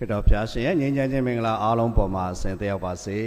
ခရစ်တော်ဖျားရှင်ရဲ့ငြိမ်းချမ်းခြင်းမင်္ဂလာအားလုံးပေါ်မှာဆင်သက်ရောက်ပါစေ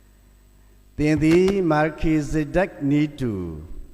။သင်သည်မာခီဇဒက်နီတူ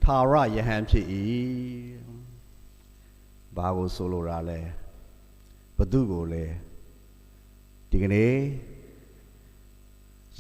ထာဝရယဟန်ဖြစ်၏။ဘာကိုဆိုလိုတာလဲ။ဘသူကိုလဲ။ဒီကနေ့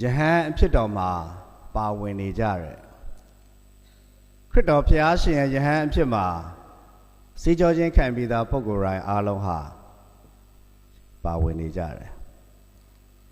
ယဟန်အဖြစ်တော်မှာပါဝင်နေကြတယ်။ခရစ်တော်ဖျားရှင်ရဲ့ယဟန်အဖြစ်မှာစေကြောချင်းခံပြီးသားပုဂ္ဂိုလ်တိုင်းအားလုံးဟာ ပါဝင်နေကြတယ်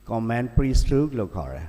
command priesthood လို့ခေါ်တယ်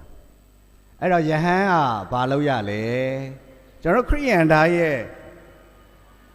အဲ့တော့ယဟန်ကဘာလုပ်ရလဲကျွန်တော်ခရိယန်သားရဲ့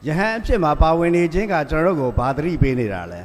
ယဟန်အဖြစ်မှာပါဝင်နေခြင်းကကျွန်တော်တို့ကိုဘာသတိပေးနေတာလဲ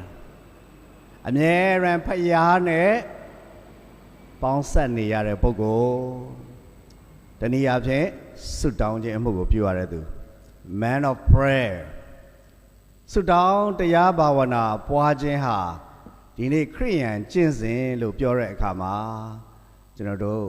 အမြဲတမ်းဖျားနဲ့ပေါင်းဆက်နေရတဲ့ပုဂ္ဂိုလ်တနည်းအားဖြင့်ဆုတောင်းခြင်းအမှုကိုပြုရတဲ့သူ man of prayer ဆုတောင်းတရားဘာဝနာပွားခြင်းဟာ ဒီနေ့ခရိယန်ကျင့်စဉ်လို့ပြောတဲ့အခါမှာကျွန်တော်တို့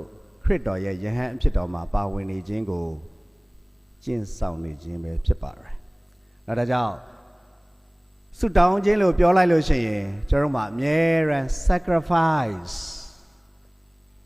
ခရစ်တော်ရဲ့ယဟန်အဖြစ်တော်မှာပါဝင်နေခြင်းကိုကျင့်ဆောင်နေခြင်းပဲဖြစ်ပါတယ်။နောက်ဒါကြောင့်ဆုတောင်းခြင်းလို့ပြောလိုက်လို့ရှိရင်ကျွန်တော်တို့မှာအမြဲတမ်း sacrifice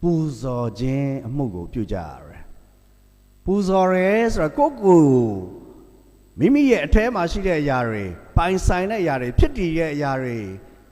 ပူဇော်ခြင်းအမှုကိုပြုကြရတယ်။ပူဇော်ရဲဆိုတော့ကိုယ့်ကိုယ်မိမိရဲ့အထဲမှာရှိတဲ့အရာတွေပိုင်ဆိုင်တဲ့အရာတွေဖြစ်တည်တဲ့အရာတွေ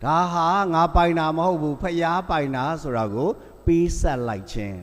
ဒါဟာငါပိုင်တာမဟုတ်ဘူးဖျားပိုင်တာဆိုတာကိုပေးဆက်လိုက်ခြင်း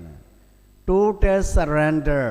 total surrender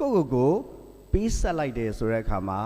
ကိုယ့်ကိုယ်ကိုပေးဆက်လိုက်တယ်ဆိုတဲ့အခါမှာ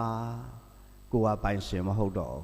ကိုယ်ကပိုင်ရှင်မဟုတ်တော့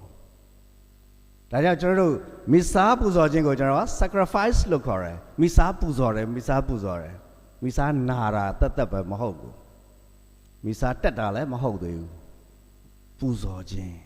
ဒါကြောင့်ကျွန်တော်တို့မိစားပူဇော်ခြင်းကိုကျွန်တော်က sacrifice လို့ခေါ်တယ်မိစားပူဇော်တယ်မိစားပူဇော်တယ်မိစားနာတာတက်တက်ပဲမဟုတ်ဘူးမိစားတက်တာလည်းမဟုတ်သေးဘူးပူဇော်ခြင်း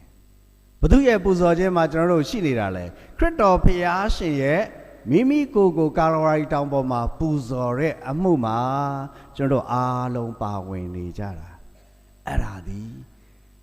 ဘုသူရဲ့ပူဇော်ခြင်းမှာကျွန်တော်တို့ရှိနေတာလေခရစ်တော်ဖျားရှင်ရဲ့မိမိကိုယ်ကိုကာလဝါရီတောင်ပေါ်မှာပူဇော်တဲ့အမှုမှာကျွန်တော်တို့အားလုံးပါဝင်နေကြတာအဲ့ဒါဒီ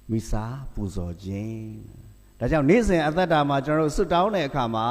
မိစာပူဇော်ခြင်းဒါကြောင့်နေ့စဉ်အသက်တာမှာကျွန်တော်တို့ဆွတောင်းတဲ့အခါမှာ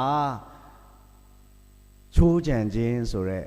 ချိုးကြံခြင်းဆိုရက်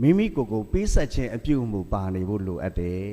မိမိကိုယ်ကိုပေးဆက်ခြင်းအပြုအမူပါနေဖို့လိုအပ်တယ်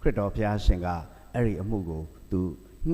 ခရစ်တော်ဖျားရှင်ကအဲ့ဒီအမှုကိုသူ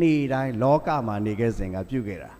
နေ့တိုင်းလောကမှာနေခဲ့စဉ်ကပြုခဲ့တာ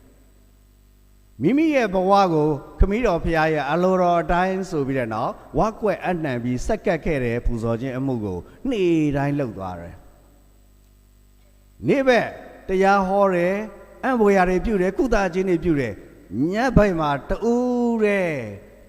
မိမိရဲ့ဘဝကိုခမည်းတော်ဖရာရဲ့အလိုတော်အတိုင်းဆိုပြီးတဲ့နောက်ဝါကွက်အနှံပြီးစက်ကပ်ခဲ့တဲ့ပူဇော်ခြင်းအမှုကိုနေ့တိုင်းလုပ်သွားတယ်နေ့ဘက်တရားဟောတယ်အံ့ဘွေရာတွေပြုတယ်ကုသခြင်းတွေပြုတယ်ညဘက်မှာတူးတဲ့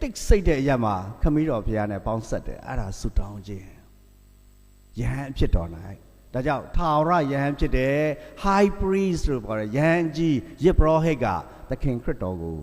တိတ်ဆိတ်တဲ့အရာမှာခမည်းတော်ဖရာနဲ့ပေါင်းဆက်တယ်အဲ့ဒါဆုတောင်းခြင်းယဟန်အဖြစ်တော်နိုင် ဒါကြောင့်ထာဝရယဟန်ဖြစ်တဲ့ high priest လို့ခေါ်တဲ့ယဟန်ကြီးယစ်ပရောဟိတ်ကသခင်ခရစ်တော်ကို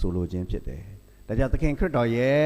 ဆိုလိုခြင်းဖြစ်တယ်။ဒါကြောင့်သခင်ခရစ်တော်ရဲ့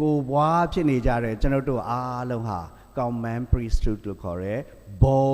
ကိုယ်ပွားဖြစ်နေကြတဲ့ကျွန်တော်တို့အားလုံးဟာ common priesthood လို့ခေါ်တဲ့ဘုံ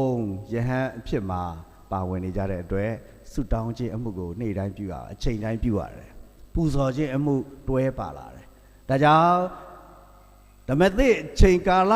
ယဟန်အဖြစ်မှာပါဝင်နေကြတဲ့အတွက်ဆုတောင်းခြင်းအမှုကိုနေ့တိုင်းပြုရအချိန်တိုင်းပြုရတယ်။ပူဇော်ခြင်းအမှုတွဲပါလာတယ်။ဒါကြောင့်ဓမ္မသစ်ချိန်ကာလ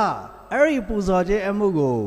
အဲ့ဒီပူဇော်ခြင်းအမှုကို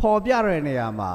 ဖော်ပြတဲ့နေရာမှာ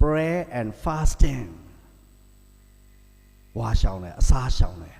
prayer and fasting ဝါရှောင်းတယ်အစာရှောင်းတယ်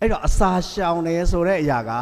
အဲ့တော့အစာရှောင်းတယ်ဆိုတဲ့အရာက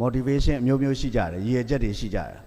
motivation အမျိုးမျိုးရှိကြတယ်ရည်ရွယ်ချက်တွေရှိကြတယ်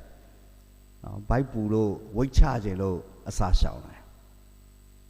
နော်ဘိုက်ပူလို့ဝိတ်ချခြင်းလို့အစာရှောင်းတယ်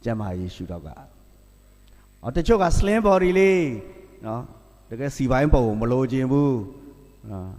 ကျမ်းမာရေးရှုတော့ကအော်တချို့က slim body လေးနော်တကယ်စီပိုင်းပုံမလိုချင်ဘူးနော်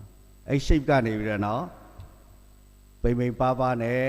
အဲ့ shape ကနေပြီးတော့နော် ပိမ့်ပိမ့်ပါပါနဲ့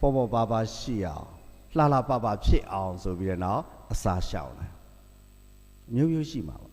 ပေါ့ပေါ့ပါပါရှိအောင်လှလှပပဖြစ်အောင်ဆိုပြီးတော့နောက်အစာရှောင်တယ်မျိုးမျိုးရှိမှာပါ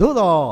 သို့တော့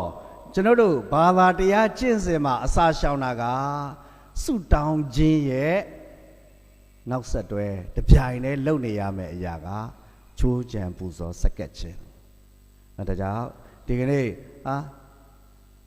ကျွန်တော်တို့ဘာသာတရားကျင့်စဉ်မှာအစာရှောင်တာကဆုတောင်းခြင်းရဲ့နောက်ဆက်တွဲတပြိုင်တည်းလုပ်နေရမယ့်အရာကချိုးကြံပူဇော်စက္ကက်ခြင်းအဲဒါကြောင့်ဒီကနေ့အာ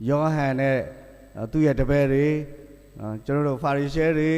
ယောဟန်နဲ့သူ့ရဲ့တပည့်တွေ ကျွန်တော်တို့ဖာရီရှဲတွေ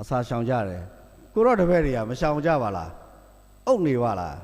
အစာရှောင်ကြတယ်ကိုတော့တပည့်တွေကမရှောင်ကြပါလားအုပ်နေပါလား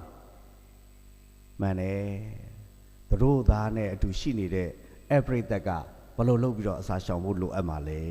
မှန်တယ်သူတို့သားနဲ့အတူရှိနေတဲ့ every သက်ကဘလို့လုပ်ပြီးတော့အစာရှောင်ဖို့လိုအပ်မှာလဲ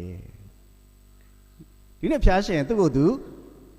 ဒီနေ့ဖျားရှင်သူ့ကိုသူ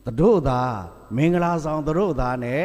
သူတို့သားမင်္ဂလာဆောင်သူတို့သားနဲ့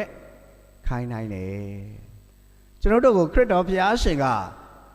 ခိုင်းနိုင်တယ်ကျွန်တော်တို့ကိုခရစ်တော်ဖျားရှင်က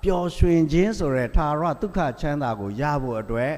ပျော်ရွှင်ခြင်းဆိုတဲ့သာရဒုက္ခချမ်းသာကိုရဖို့အတွက်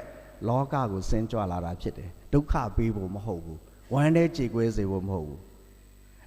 လောကကိုဆင်းကြွလာတာဖြစ်တယ်ဒုက္ခပေးဖို့မဟုတ်ဘူးဝမ်းထဲကြေကွဲစေဖို့မဟုတ်ဘူး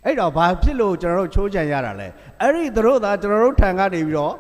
အဲ့တော့ဘာဖြစ်လို့ကျွန်တော်တို့ချိုးချံရတာလဲအဲ့ဒီသူတို့သာကျွန်တော်တို့ထံကနေပြီးတော့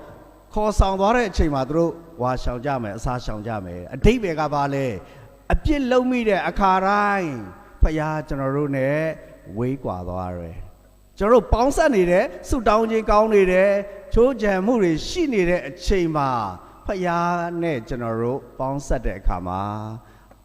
ခေါ်ဆောင်သွားတဲ့အချိန်မှာသူတို့ဝါရှောင်ကြမယ်အစားရှောင်ကြမယ်အတိတ်ပဲကဘာလဲအပြစ်လုံးမိတဲ့အခါတိုင်းဖယားကျွန်တော်တို့ ਨੇ ဝေးကွာသွားတယ် ကျွန်တော်တို့ပေါင်းဆက်နေတယ်ဆုတောင်းခြင်းကောင်းနေတယ်ချိုးချံမှုတွေရှိနေတဲ့အချိန်မှာဖယားနဲ့ကျွန်တော်တို့ပေါင်းဆက်တဲ့အခါမှာ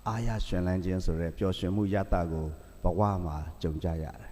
အာရရှင်လန်းခြင်းဆိုတဲ့ပျော်ရွှင်မှုရတကိုဘဝမှာကြုံကြရတယ်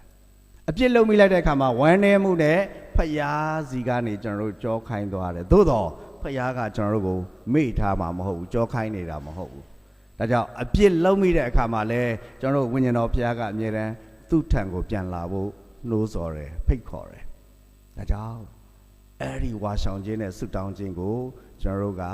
အပြစ်လုံးမိလိုက်တဲ့အခါမှာဝမ်းနည်းမှုနဲ့ဖယားစီကနေကျွန်တော်တို့ကြောခိုင်းသွားတယ်သို့တော့ဖယားကကျွန်တော်တို့ကိုမေ့ထားမှာမဟုတ်ဘူးကြောခိုင်းနေတာမဟုတ်ဘူးဒါကြောင့်အပြစ်လုံးမိတဲ့အခါမှာလဲကျွန်တော်တို့ဝိညာဉ်တော်ဖယားကအမြဲတမ်းသူ့ထံကိုပြန်လာဖို့ နှိုးဆော်တယ်ဖိတ်ခေါ်တယ်ဒါကြောင့်အဲ့ဒီဝါဆောင်ခြင်းနဲ့ဆုတောင်းခြင်းကိုကျွန်တော်တို့က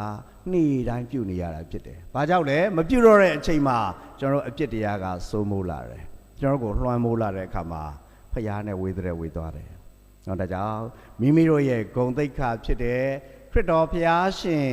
နေ့တိုင်းပြုနေရတာဖြစ်တယ်။ဘာကြောင့်လဲမပြုတော့တဲ့အချိန်မှာကျွန်တော်တို့အပြစ်တရားကစိုးမိုးလာတယ်။ကျွန်တော်တို့ကိုလွှမ်းမိုးလာတဲ့အခါမှာဖျားနဲ့ဝေးတဲ့ဝေးသွားတယ်။နော်ဒါကြောင့်မိမိတို့ရဲ့ဂုံတိတ်ခါဖြစ်တဲ့ခရစ်တော်ဖျားရှင်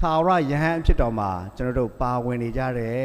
ထာဝရယဟန်ဖြစ်တော်မှာကျွန်တော်တို့ပါဝင်နေကြတဲ့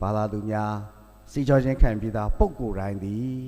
ဘာသာသူများစီကြောချင်းခံပြီးသားပုံကိုယ်တိုင်းသည်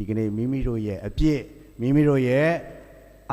ဒီကနေ့မိမိတို့ရဲ့အပြစ်မိမိတို့ရဲ့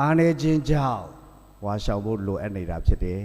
အားနေခြင်းကြောင့်ဝါရှောင်ဖို့လိုအပ်နေတာဖြစ်တယ်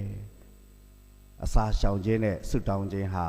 ။အစာရှောင်ခြင်းနဲ့ဆုတောင်းခြင်းဟာ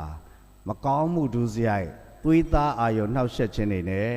မကောင်းမှုဒုစရိုက်သွေးသားအာယုံနှောက်ယှက်ခြင်းတွေနဲ့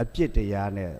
အပြစ်တရားနဲ့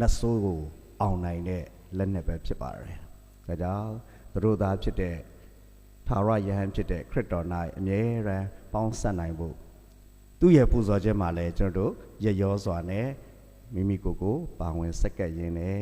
နတ်ဆိုးကိုအောင်နိုင်တဲ့လက်နက်ပဲဖြစ်ပါတယ်။ဒါကြောင့်သူတို့သားဖြစ်တဲ့ထာဝရယဟန်ဖြစ်တဲ့ခရစ်တော်၌အမြဲတမ်းပေါင်းဆက်နိုင်ဖို့ သူ့ရဲ့ပူဇော်ခြင်းမှာလည်းကျွန်တော်တို့ရရောစွာနဲ့မိမိကိုယ်ကိုပါဝင်စက္ကပ်ရင်းနဲ့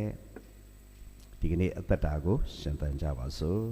ဒီကနေ့အသက်တာကိုရှင်သန်ကြပါစို့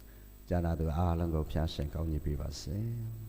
။ကျမ်းနာသူအားလုံးကိုဖျားရှင်ကောင်းကြီးပေးပါစေ။